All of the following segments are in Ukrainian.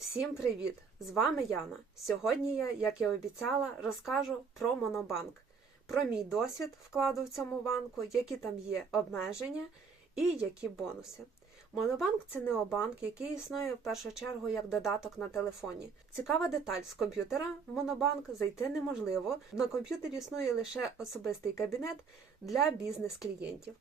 Всім привіт! З вами Яна. Сьогодні я, як і обіцяла, розкажу про Монобанк, про мій досвід вкладу в цьому банку, які там є обмеження і які бонуси. Монобанк це необанк, який існує в першу чергу як додаток на телефоні. Цікава деталь з комп'ютера в Монобанк зайти неможливо. На комп'ютері існує лише особистий кабінет для бізнес-клієнтів.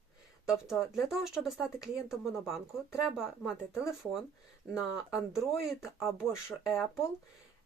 Тобто, для того, щоб стати клієнтом Монобанку, треба мати телефон на Android або ж Apple,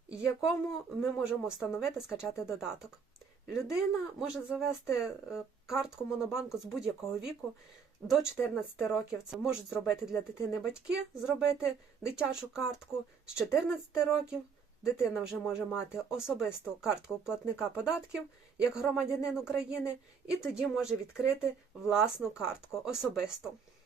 якому ми можемо встановити скачати додаток. Людина може завести е, картку Монобанку з будь-якого віку до 14 років. Це можуть зробити для дитини батьки, зробити дитячу картку з 14 років. Дитина вже може мати особисту картку платника податків як громадянин України, і тоді може відкрити власну картку особисту.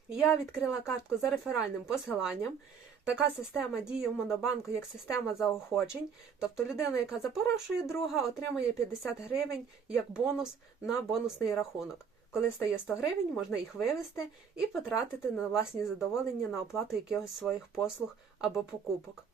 Я відкрила картку за реферальним посиланням. Така система діє в Монобанку як система заохочень. Тобто людина, яка запрошує друга, отримує 50 гривень як бонус на бонусний рахунок. Коли стає 100 гривень, можна їх вивести і потратити на власні задоволення на оплату якихось своїх послуг або покупок.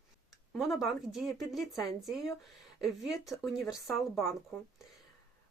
Монобанк діє під ліцензією від Універсалбанку.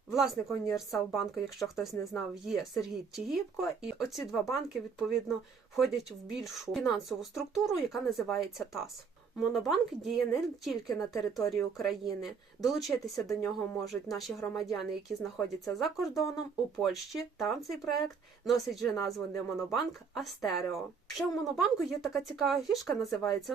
Власник Універсалбанку, якщо хтось не знав, є Сергій Тігіпко, і оці два банки відповідно входять в більшу фінансову структуру, яка називається ТАС. Монобанк діє не тільки на території України. Долучитися до нього можуть наші громадяни, які знаходяться за кордоном у Польщі. Там цей проект носить вже назву не Монобанк, а Стерео. Ще в Монобанку є така цікава фішка, називається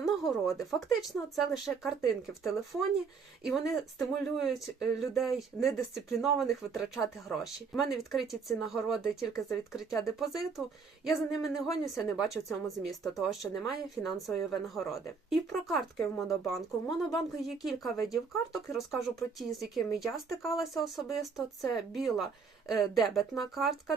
нагороди. Фактично, це лише картинки в телефоні, і вони стимулюють е, людей недисциплінованих витрачати гроші. У мене відкриті ці нагороди тільки за відкриття депозиту. Я за ними не гонюся, не бачу цьому змісту, того що немає фінансової винагороди. І про картки в Монобанку. В Монобанку є кілька видів карток. Розкажу про ті, з якими я стикалася особисто. Це біла е, дебетна картка,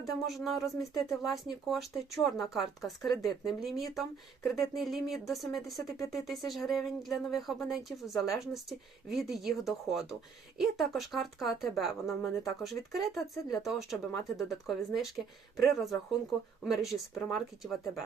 де можна розмістити власні кошти, чорна картка з кредитним лімітом, кредитний ліміт до 75 тисяч гривень для нових абонентів в залежності від їх доходу. І також картка АТБ. Вона в мене також відкрита. Це для того, щоб мати додаткові знижки при розрахунку в мережі супермаркетів АТБ.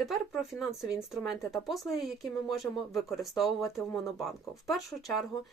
Тепер про фінансові інструменти та послуги, які ми можемо використовувати в Монобанку. В першу чергу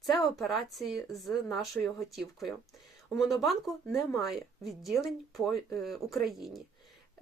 це операції з нашою готівкою. У Монобанку немає відділень по е, Україні.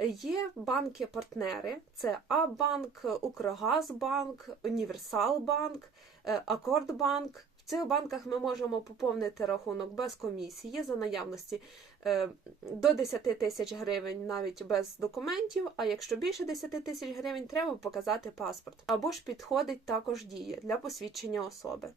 Є банки-партнери: це А-банк, Укргазбанк, Універсалбанк, е, Акордбанк. В цих банках ми можемо поповнити рахунок без комісії за наявності е, до 10 тисяч гривень навіть без документів. А якщо більше 10 тисяч гривень, треба показати паспорт. Або ж підходить також діє для посвідчення особи.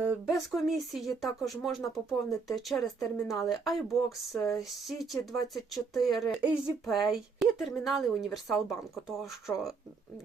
Е, без комісії також можна поповнити через термінали iBox, City24, EasyPay і термінали Універсалбанку, того що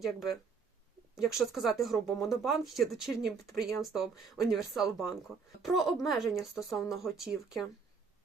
якби якщо сказати грубо, Монобанк є дочірнім підприємством Універсалбанку. Про обмеження стосовно готівки.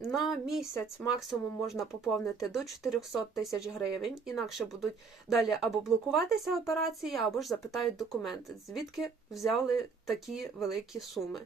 На місяць максимум можна поповнити до 400 тисяч гривень, інакше будуть далі або блокуватися операції, або ж запитають документи, звідки взяли такі великі суми.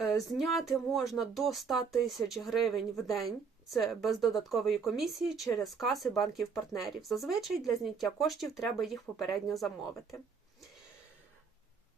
Е, зняти можна до 100 тисяч гривень в день. Це без додаткової комісії через каси банків-партнерів. Зазвичай для зняття коштів треба їх попередньо замовити.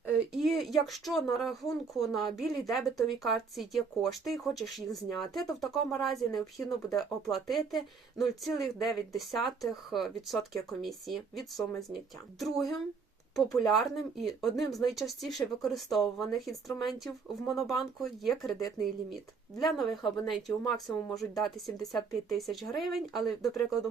Е, і якщо на рахунку на білій дебетовій картці є кошти і хочеш їх зняти, то в такому разі необхідно буде оплатити 0,9% комісії від суми зняття. Другим популярним і одним з найчастіше використовуваних інструментів в Монобанку є кредитний ліміт. Для нових абонентів максимум можуть дати 75 тисяч гривень, але, до прикладу,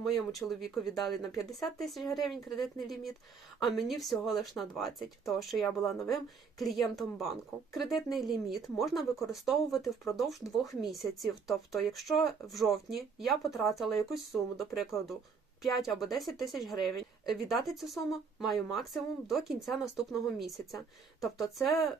моєму чоловіку дали на 50 тисяч гривень кредитний ліміт, а мені всього лише на 20, тому що я була новим клієнтом банку. Кредитний ліміт можна використовувати впродовж двох місяців. Тобто, якщо в жовтні я потратила якусь суму, до прикладу. 5 або 10 тисяч гривень. Віддати цю суму маю максимум до кінця наступного місяця. Тобто, це.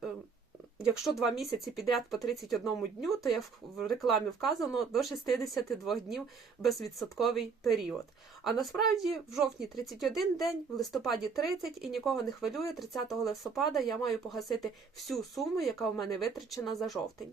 Якщо два місяці підряд по 31 дню, то я в рекламі вказано до 62 днів безвідсотковий період. А насправді в жовтні 31 день, в листопаді 30 і нікого не хвилює. 30 листопада я маю погасити всю суму, яка в мене витрачена за жовтень.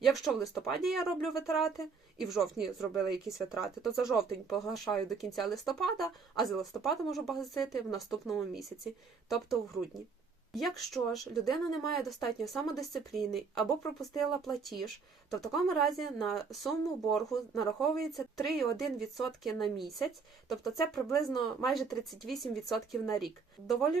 Якщо в листопаді я роблю витрати і в жовтні зробили якісь витрати, то за жовтень погашаю до кінця листопада, а за листопада можу погасити в наступному місяці, тобто в грудні. Якщо ж людина не має достатньо самодисципліни або пропустила платіж, то в такому разі на суму боргу нараховується 3,1% на місяць, тобто це приблизно майже 38% на рік. Доволі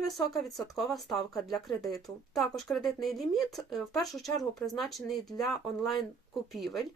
висока відсоткова ставка для кредиту. Також кредитний ліміт е, в першу чергу призначений для онлайн купівель.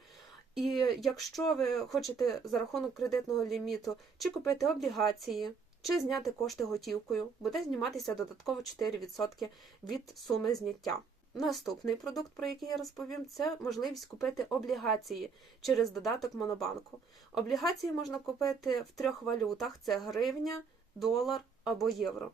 І якщо ви хочете за рахунок кредитного ліміту чи купити облігації, чи зняти кошти готівкою, буде зніматися додатково 4% від суми зняття. Наступний продукт, про який я розповім, це можливість купити облігації через додаток Монобанку. Облігації можна купити в трьох валютах: це гривня, долар або євро.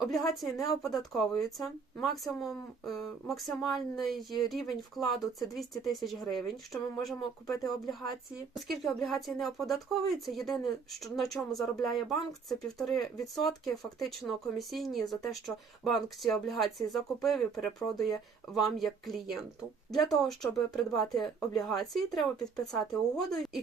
Облігації не оподатковуються. Максимум, е, максимальний рівень вкладу це 200 тисяч гривень, що ми можемо купити облігації. Оскільки облігації не оподатковуються, єдине, що на чому заробляє банк, це 1,5% фактично комісійні за те, що банк ці облігації закупив і перепродає вам як клієнту. Для того щоб придбати облігації, треба підписати угоду, і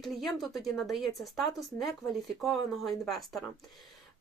клієнту тоді надається статус некваліфікованого інвестора.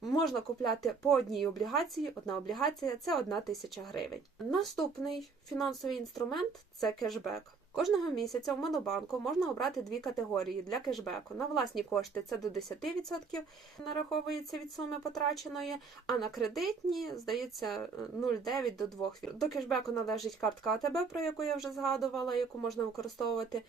Можна купляти по одній облігації. Одна облігація це одна тисяча гривень. Наступний фінансовий інструмент це кешбек. Кожного місяця в Монобанку можна обрати дві категорії для кешбеку. На власні кошти це до 10% нараховується від суми потраченої, а на кредитні, здається, 0,9 до 2%. До кешбеку належить картка АТБ, про яку я вже згадувала, яку можна використовувати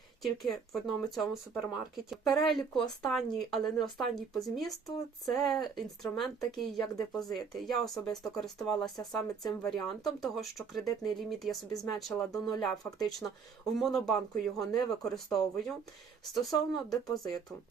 тільки в одному цьому супермаркеті. Переліку останній, але не останній по змісту, це інструмент такий, як депозити. Я особисто користувалася саме цим варіантом, того що кредитний ліміт я собі зменшила до нуля, фактично в Монобанку банку його не використовую. Стосовно депозиту.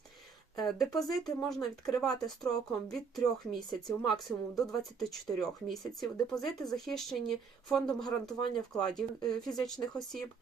Е, депозити можна відкривати строком від 3 місяців, максимум до 24 місяців. Депозити захищені фондом гарантування вкладів е, фізичних осіб.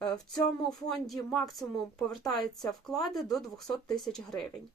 Е, в цьому фонді максимум повертаються вклади до 200 тисяч гривень.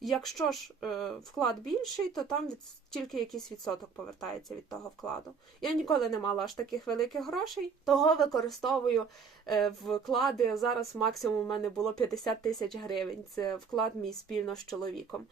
Якщо ж е, вклад більший, то там від, тільки якийсь відсоток повертається від того вкладу. Я ніколи не мала аж таких великих грошей, того використовую е, вклади. Зараз максимум у мене було 50 тисяч гривень. Це вклад мій спільно з чоловіком.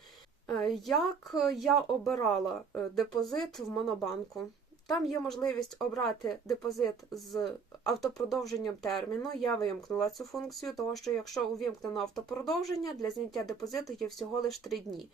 Е, як я обирала е, депозит в Монобанку? Там є можливість обрати депозит з автопродовженням терміну. Я вимкнула цю функцію, тому що якщо увімкнено автопродовження, для зняття депозиту є всього лише 3 дні.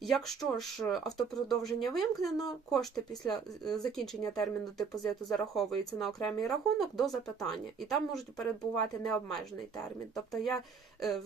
Якщо ж автопродовження вимкнено, кошти після е, закінчення терміну депозиту зараховуються на окремий рахунок до запитання, і там можуть перебувати необмежений термін. Тобто я, е,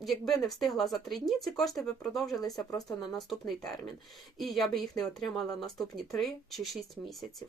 якби не встигла за три дні, ці кошти би продовжилися просто на наступний термін, і я би їх не отримала наступні 3 чи 6 місяців.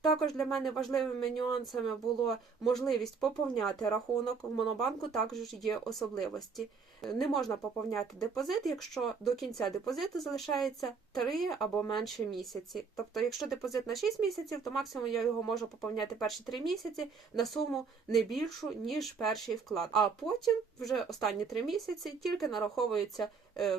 Також для мене важливими нюансами було можливість поповняти рахунок. В Монобанку також є особливості. Не можна поповняти депозит, якщо до кінця депозиту залишається 3 або менше місяці. Тобто, якщо депозит на 6 місяців, то максимум я його можу поповняти перші 3 місяці на суму не більшу, ніж перший вклад. А потім, вже останні 3 місяці, тільки нараховуються е,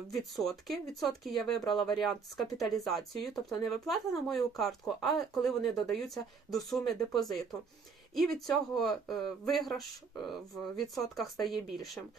відсотки. Відсотки я вибрала варіант з капіталізацією, тобто не виплата на мою картку, а коли вони додаються до суми депозиту. І від цього е, виграш е, в відсотках стає більшим.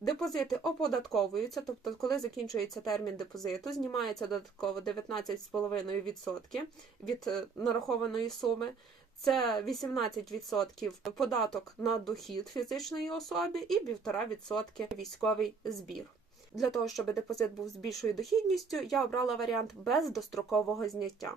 Депозити оподатковуються, тобто, коли закінчується термін депозиту, знімається додатково 19,5% від е, нарахованої суми. Це 18% податок на дохід фізичної особи і 1,5% військовий збір. Для того, щоб депозит був з більшою дохідністю, я обрала варіант без дострокового зняття.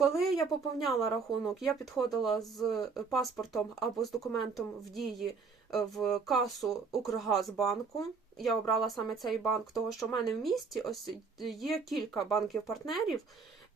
Коли я поповняла рахунок, я підходила з паспортом або з документом в дії в касу Укргазбанку. Я обрала саме цей банк, того що в мене в місті ось є кілька банків-партнерів.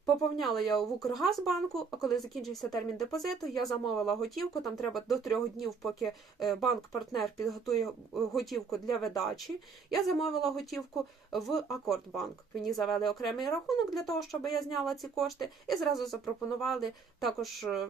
Поповняла я в Укргазбанку, а коли закінчився термін депозиту, я замовила готівку. Там треба до трьох днів, поки е, банк-партнер підготує готівку для видачі. Я замовила готівку в Акордбанк. Мені завели окремий рахунок для того, щоб я зняла ці кошти, і зразу запропонували також е,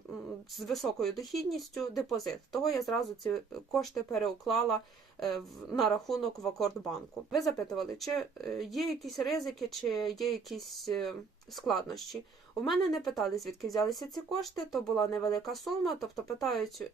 з високою дохідністю депозит. Того я зразу ці кошти переуклала Е, на рахунок в Акордбанку. Ви запитували, чи е, є якісь ризики, чи є якісь е, складнощі. У мене не питали, звідки взялися ці кошти, то була невелика сума, тобто питають,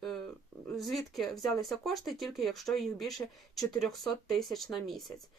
звідки взялися кошти, тільки якщо їх більше 400 тисяч на місяць.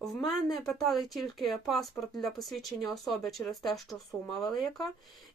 В мене питали тільки паспорт для посвідчення особи через те, що сума велика,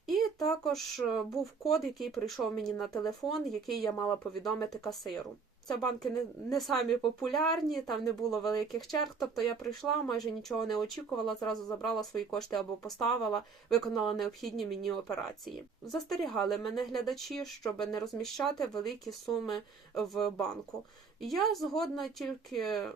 І також е, був код, який прийшов мені на телефон, який я мала повідомити касиру. Це банки не, не самі популярні, там не було великих черг. Тобто я прийшла, майже нічого не очікувала, зразу забрала свої кошти або поставила, виконала необхідні мені операції. Застерігали мене глядачі, щоб не розміщати великі суми в банку. Я згодна тільки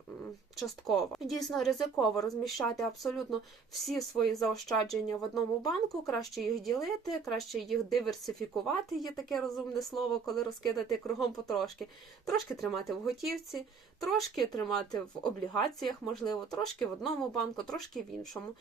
частково. Дійсно ризиково розміщати абсолютно всі свої заощадження в одному банку. Краще їх ділити, краще їх диверсифікувати. Є таке розумне слово, коли розкидати кругом потрошки. Трошки тримати в готівці, трошки тримати в облігаціях, можливо, трошки в одному банку, трошки в іншому.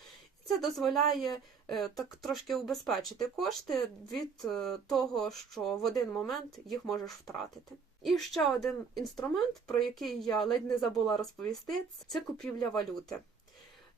Це дозволяє е, так трошки убезпечити кошти від е, того, що в один момент їх можеш втратити. І ще один інструмент, про який я ледь не забула розповісти, це купівля валюти.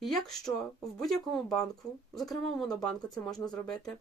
Якщо в будь-якому банку, зокрема в монобанку, це можна зробити,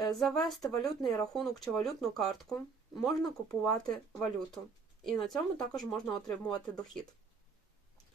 е, завести валютний рахунок чи валютну картку, можна купувати валюту. І на цьому також можна отримувати дохід.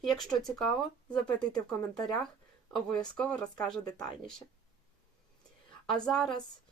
Якщо цікаво, запитуйте в коментарях, обов'язково розкажу детальніше. А зараз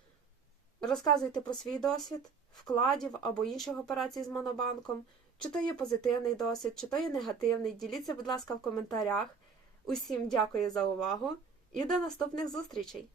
розказуйте про свій досвід, вкладів або інших операцій з монобанком, чи то є позитивний досвід, чи то є негативний. Діліться, будь ласка, в коментарях. Усім дякую за увагу і до наступних зустрічей!